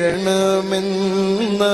ശരണമെന്ന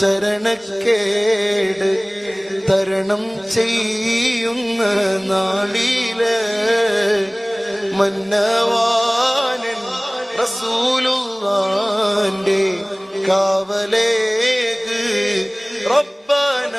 ശരണക്കേട് തരണം ചെയ്യുന്ന നാളിൽ മന്നവാനൻ റസൂലുള്ളാന്റെ കാവലേക്ക് റബ്ബന.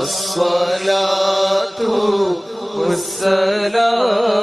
അസ്വലാത്തു വസ്സലാം.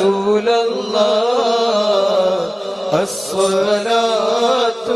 رسول الله الصلاة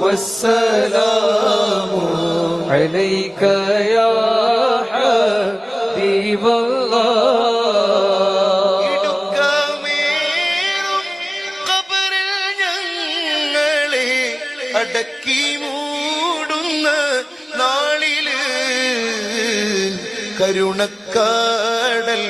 والسلام عليك يا حبيب الله ഇടുക്കമേറും ഖബറിൽ ഞങ്ങളെ അടക്കി മൂടുന്ന നാളില് കരുണക്കടൽ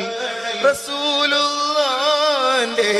لے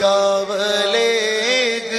کابلیگ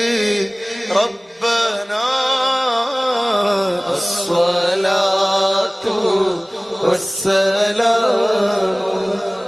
ربنا الصلاة والسلام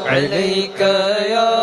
عليك يا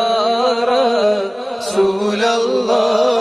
رسول الله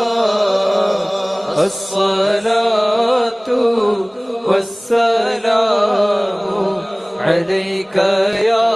الصلاة والسلام عليك يا